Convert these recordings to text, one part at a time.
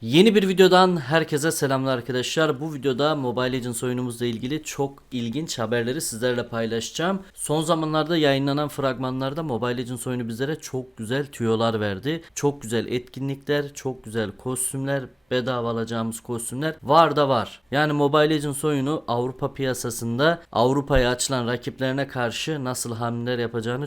Yeni bir videodan herkese selamlar arkadaşlar. Bu videoda Mobile Legends oyunumuzla ilgili çok ilginç haberleri sizlerle paylaşacağım. Son zamanlarda yayınlanan fragmanlarda Mobile Legends oyunu bizlere çok güzel tüyolar verdi. Çok güzel etkinlikler, çok güzel kostümler, bedava alacağımız kostümler var da var. Yani Mobile Legends oyunu Avrupa piyasasında Avrupa'ya açılan rakiplerine karşı nasıl hamleler yapacağını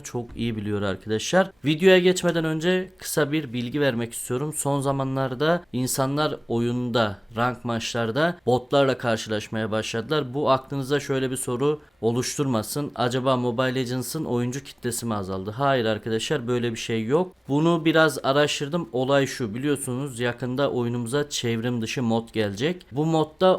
çok iyi biliyor arkadaşlar. Videoya geçmeden önce kısa bir bilgi vermek istiyorum. Son zamanlarda insanlar oyunda, rank maçlarda botlarla karşılaşmaya başladılar. Bu aklınıza şöyle bir soru oluşturmasın. Acaba Mobile Legends'ın oyuncu kitlesi mi azaldı? Hayır arkadaşlar böyle bir şey yok. Bunu biraz araştırdım. Olay şu biliyorsunuz yakında oyunumuza çevrim dışı mod gelecek. Bu modda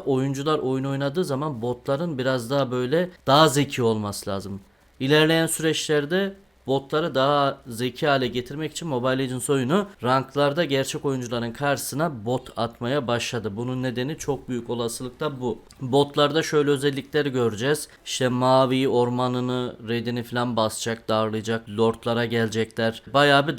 oyuncular oyun oynadığı zaman botların biraz daha böyle daha zeki olması lazım. İlerleyen süreçlerde botları daha zeki hale getirmek için Mobile Legends oyunu ranklarda gerçek oyuncuların karşısına bot atmaya başladı. Bunun nedeni çok büyük olasılıkla bu. Botlarda şöyle özellikleri göreceğiz. İşte mavi ormanını, redini falan basacak, darlayacak. Lordlara gelecekler. Bayağı bir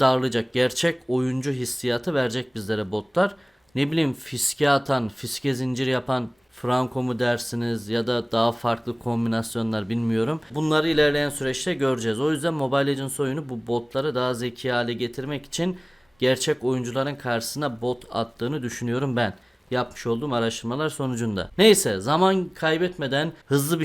darlayacak. Gerçek oyuncu hissiyatı verecek bizlere botlar. Ne bileyim fiske atan, fiske zincir yapan Franco mu dersiniz ya da daha farklı kombinasyonlar bilmiyorum. Bunları ilerleyen süreçte göreceğiz. O yüzden Mobile Legends oyunu bu botları daha zeki hale getirmek için gerçek oyuncuların karşısına bot attığını düşünüyorum ben yapmış olduğum araştırmalar sonucunda. Neyse zaman kaybetmeden hızlı bir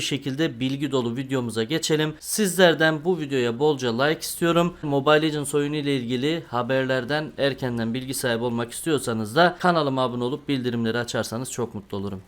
şekilde bilgi dolu videomuza geçelim. Sizlerden bu videoya bolca like istiyorum. Mobile Legends oyunu ile ilgili haberlerden erkenden bilgi sahibi olmak istiyorsanız da kanalıma abone olup bildirimleri açarsanız çok mutlu olurum.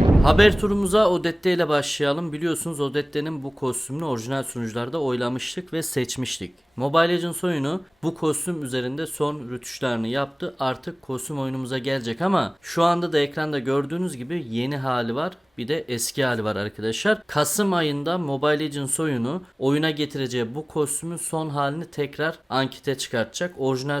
Haber turumuza Odette ile başlayalım. Biliyorsunuz Odette'nin bu kostümünü orijinal sunucularda oylamıştık ve seçmiştik. Mobile Legends oyunu bu kostüm üzerinde son rütuşlarını yaptı. Artık kostüm oyunumuza gelecek ama şu anda da ekranda gördüğünüz gibi yeni hali var. Bir de eski hali var arkadaşlar. Kasım ayında Mobile Legends oyunu oyuna getireceği bu kostümün son halini tekrar ankete çıkartacak. Orijinal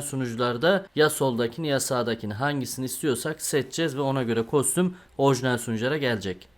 sunucularda ya soldakini ya sağdakini hangisini istiyorsak seçeceğiz ve ona göre kostüm orijinal sunuculara gelecek.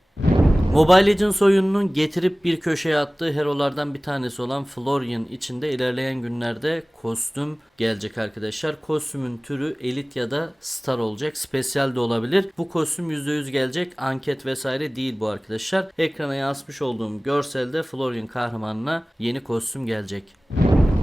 Mobile Legends oyununun getirip bir köşeye attığı herolardan bir tanesi olan Florian içinde ilerleyen günlerde kostüm gelecek arkadaşlar. Kostümün türü elit ya da star olacak. Spesyal de olabilir. Bu kostüm %100 gelecek. Anket vesaire değil bu arkadaşlar. Ekrana yansıtmış olduğum görselde Florian kahramanına yeni kostüm gelecek.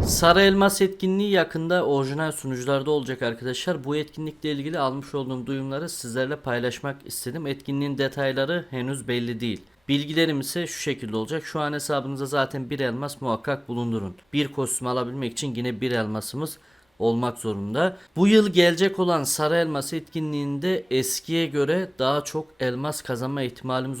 Sarı Elmas etkinliği yakında orijinal sunucularda olacak arkadaşlar. Bu etkinlikle ilgili almış olduğum duyumları sizlerle paylaşmak istedim. Etkinliğin detayları henüz belli değil. Bilgilerim ise şu şekilde olacak. Şu an hesabınıza zaten bir elmas muhakkak bulundurun. Bir kostüm alabilmek için yine bir elmasımız olmak zorunda. Bu yıl gelecek olan Sarı Elmas etkinliğinde eskiye göre daha çok elmas kazanma ihtimalimiz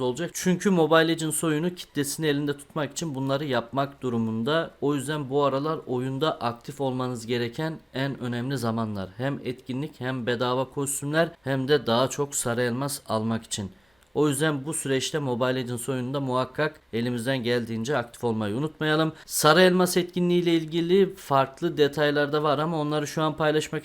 olacak. Çünkü Mobile Legends oyunu kitlesini elinde tutmak için bunları yapmak durumunda. O yüzden bu aralar oyunda aktif olmanız gereken en önemli zamanlar. Hem etkinlik hem bedava kostümler hem de daha çok sarı elmas almak için. O yüzden bu süreçte Mobile Legends oyununda muhakkak elimizden geldiğince aktif olmayı unutmayalım. Sarı Elmas etkinliği ile ilgili farklı detaylar da var ama onları şu an paylaşmak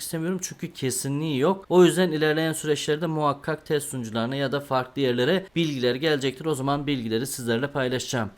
istemiyorum çünkü kesinliği yok. O yüzden ilerleyen süreçlerde muhakkak test sunucularına ya da farklı yerlere bilgiler gelecektir. O zaman bilgileri sizlerle paylaşacağım.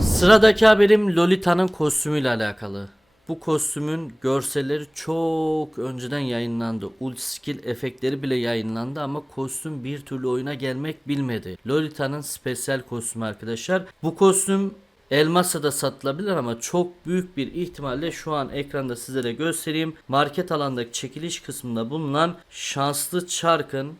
Sıradaki haberim Lolita'nın kostümüyle alakalı. Bu kostümün görselleri çok önceden yayınlandı. Ult skill efektleri bile yayınlandı ama kostüm bir türlü oyuna gelmek bilmedi. Lolita'nın spesyal kostümü arkadaşlar. Bu kostüm Elmas'a da satılabilir ama çok büyük bir ihtimalle şu an ekranda sizlere göstereyim. Market alandaki çekiliş kısmında bulunan şanslı çarkın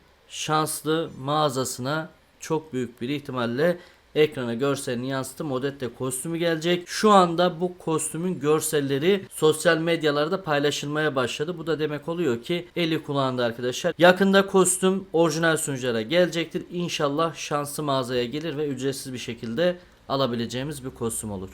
şanslı mağazasına çok büyük bir ihtimalle ekrana görselini yansıttı. Modette kostümü gelecek. Şu anda bu kostümün görselleri sosyal medyalarda paylaşılmaya başladı. Bu da demek oluyor ki eli kulağında arkadaşlar. Yakında kostüm orijinal sunuculara gelecektir. İnşallah şanslı mağazaya gelir ve ücretsiz bir şekilde alabileceğimiz bir kostüm olur.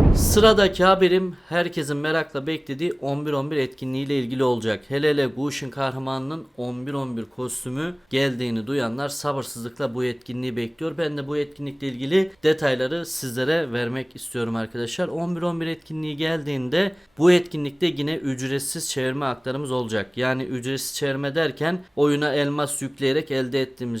Sıradaki haberim herkesin merakla beklediği 11-11 etkinliğiyle ilgili olacak. Hele hele Gushin kahramanının 11-11 kostümü geldiğini duyanlar sabırsızlıkla bu etkinliği bekliyor. Ben de bu etkinlikle ilgili detayları sizlere vermek istiyorum arkadaşlar. 11-11 etkinliği geldiğinde bu etkinlikte yine ücretsiz çevirme haklarımız olacak. Yani ücretsiz çevirme derken oyuna elmas yükleyerek elde ettiğimiz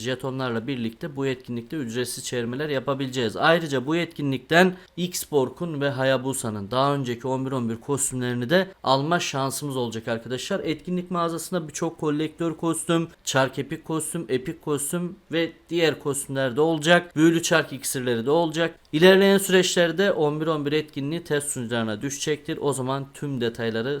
jetonlarla birlikte bu etkinlikte ücretsiz çevirmeler yapabileceğiz. Ayrıca bu etkinlikten X-Borg'un ve Hayabusa'nın daha önceki 11-11 kostümlerini de alma şansımız olacak arkadaşlar. Etkinlik mağazasında birçok kolektör kostüm, çark epik kostüm, epik kostüm ve diğer kostümler de olacak. Büyülü çark iksirleri de olacak. İlerleyen süreçlerde 11-11 etkinliği test sunucularına düşecektir. O zaman tüm detayları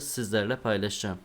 sizlerle paylaşacağım.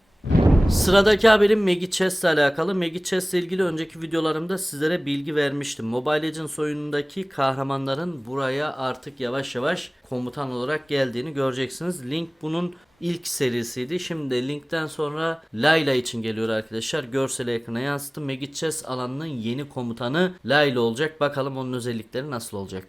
Sıradaki haberim Maggie Chess ile alakalı. Maggie Chess ile ilgili önceki videolarımda sizlere bilgi vermiştim. Mobile Legends oyunundaki kahramanların buraya artık yavaş yavaş komutan olarak geldiğini göreceksiniz. Link bunun ilk serisiydi. Şimdi linkten sonra Layla için geliyor arkadaşlar. Görseli ekrana yansıttım. Maggie Chess alanının yeni komutanı Layla olacak. Bakalım onun özellikleri nasıl olacak.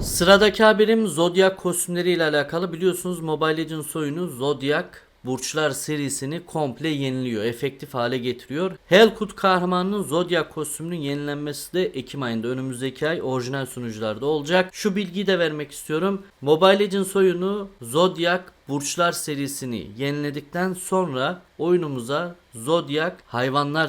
Sıradaki haberim Zodiac kostümleri ile alakalı. Biliyorsunuz Mobile Legends oyunu Zodiac Burçlar serisini komple yeniliyor, efektif hale getiriyor. Hellcut kahramanının Zodiac kostümünün yenilenmesi de Ekim ayında önümüzdeki ay orijinal sunucularda olacak. Şu bilgiyi de vermek istiyorum. Mobile Legends oyunu Zodiac Burçlar serisini yeniledikten sonra oyunumuza Zodiac Hayvanlar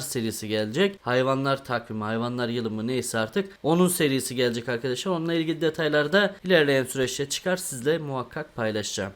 serisi gelecek. Hayvanlar takvimi, hayvanlar yılı mı neyse artık. Onun serisi gelecek arkadaşlar. Onunla ilgili detaylar da ilerleyen süreçte çıkar. Sizle muhakkak paylaşacağım.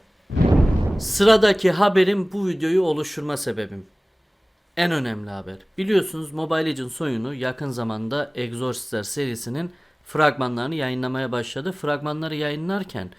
Sıradaki haberim bu videoyu oluşturma sebebim. En önemli haber. Biliyorsunuz Mobile Legends oyunu yakın zamanda Exorcistler serisinin fragmanlarını yayınlamaya başladı. Fragmanları yayınlarken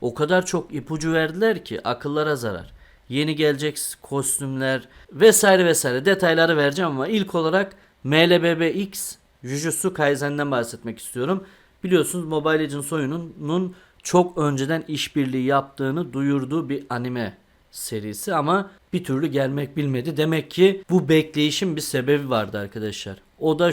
o kadar çok ipucu verdiler ki akıllara zarar. Yeni gelecek kostümler vesaire vesaire detayları vereceğim ama ilk olarak MLBBX Jujutsu Kaisen'den bahsetmek istiyorum. Biliyorsunuz Mobile Legends oyununun çok önceden işbirliği yaptığını duyurduğu bir anime serisi ama bir türlü gelmek bilmedi. Demek ki bu bekleyişin bir sebebi vardı arkadaşlar. O da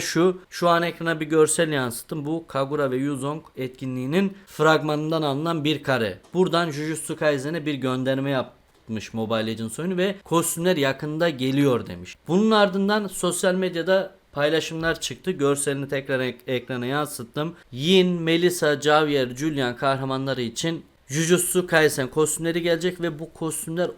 şu. Şu an ekrana bir görsel yansıttım. Bu Kagura ve Yuzong etkinliğinin fragmanından alınan bir kare. Buradan Jujutsu Kaisen'e bir gönderme yapmış Mobile Legends oyunu ve kostümler yakında geliyor demiş. Bunun ardından sosyal medyada paylaşımlar çıktı. Görselini tekrar ek- ekrana yansıttım. Yin, Melissa, Javier, Julian kahramanları için Jujutsu Kaisen kostümleri gelecek ve bu kostümler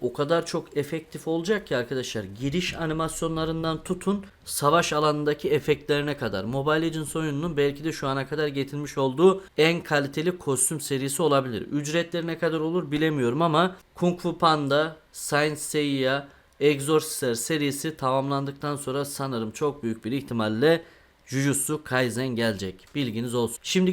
o kadar çok efektif olacak ki arkadaşlar giriş animasyonlarından tutun savaş alanındaki efektlerine kadar Mobile Legends oyununun belki de şu ana kadar getirmiş olduğu en kaliteli kostüm serisi olabilir. Ücretleri ne kadar olur bilemiyorum ama Kung Fu Panda, Saint Seiya, Exorcistler serisi tamamlandıktan sonra sanırım çok büyük bir ihtimalle Jujutsu Kaisen gelecek. Bilginiz olsun. Şimdi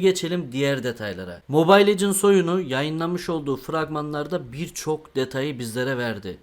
geçelim diğer detaylara. Mobile Legends oyunu yayınlamış olduğu fragmanlarda birçok detayı bizlere verdi.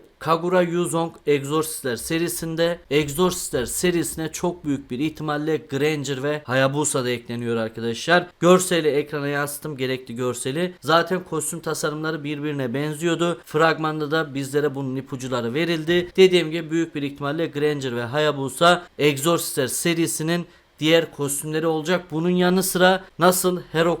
Kagura Yuzong Exorcistler serisinde Exorcistler serisine çok büyük bir ihtimalle Granger ve Hayabusa da ekleniyor arkadaşlar. Görseli ekrana yansıttım gerekli görseli. Zaten kostüm tasarımları birbirine benziyordu. Fragmanda da bizlere bunun ipuçları verildi. Dediğim gibi büyük bir ihtimalle Granger ve Hayabusa Exorcistler serisinin diğer kostümleri olacak. Bunun yanı sıra nasıl Hero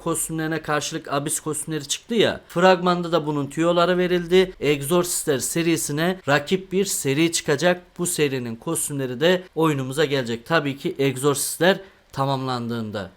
kostümlerine karşılık Abyss kostümleri çıktı ya. Fragmanda da bunun tüyoları verildi. Exorcistler serisine rakip bir seri çıkacak. Bu serinin kostümleri de oyunumuza gelecek. Tabii ki Exorcistler tamamlandığında.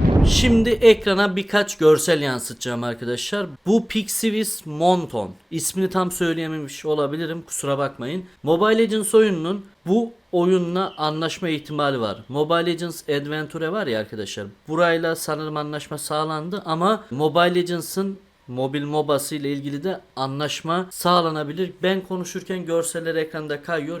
Şimdi ekrana birkaç görsel yansıtacağım arkadaşlar. Bu Pixivis Monton. İsmini tam söyleyememiş olabilirim kusura bakmayın. Mobile Legends oyununun bu oyunla anlaşma ihtimali var. Mobile Legends Adventure var ya arkadaşlar. Burayla sanırım anlaşma sağlandı ama Mobile Legends'ın mobil mobası ile ilgili de anlaşma sağlanabilir. Ben konuşurken görseller ekranda kayıyor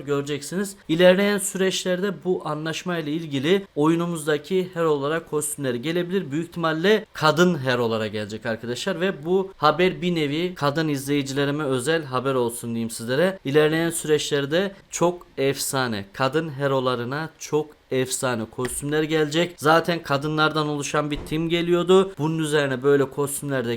göreceksiniz. İlerleyen süreçlerde bu anlaşma ile ilgili oyunumuzdaki her olarak kostümleri gelebilir. Büyük ihtimalle kadın her olarak gelecek arkadaşlar ve bu haber bir nevi kadın izleyicilerime özel haber olsun diyeyim sizlere. İlerleyen süreçlerde çok efsane kadın herolarına çok efsane kostümler gelecek. Zaten kadınlardan oluşan bir tim geliyordu. Bunun üzerine böyle kostümler de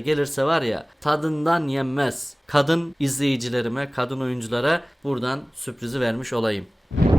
gelirse var ya tadından yenmez. Kadın izleyicilerime, kadın oyunculara buradan sürprizi vermiş olayım.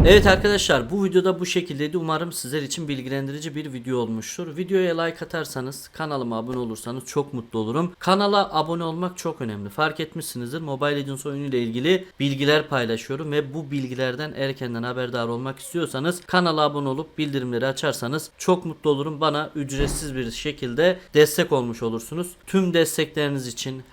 Evet arkadaşlar bu videoda bu şekildeydi. Umarım sizler için bilgilendirici bir video olmuştur. Videoya like atarsanız, kanalıma abone olursanız çok mutlu olurum. Kanala abone olmak çok önemli. Fark etmişsinizdir. Mobile Legends oyunu ile ilgili bilgiler paylaşıyorum ve bu bilgilerden erkenden haberdar olmak istiyorsanız kanala abone olup bildirimleri açarsanız çok mutlu olurum. Bana ücretsiz bir şekilde destek olmuş olursunuz. Tüm destekleriniz için,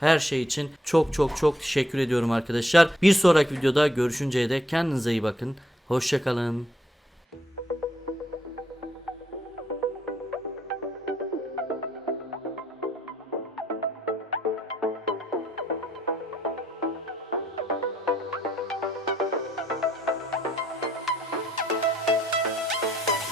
her şey için çok çok çok teşekkür ediyorum arkadaşlar. Bir sonraki videoda görüşünceye dek kendinize iyi bakın. Hoşçakalın.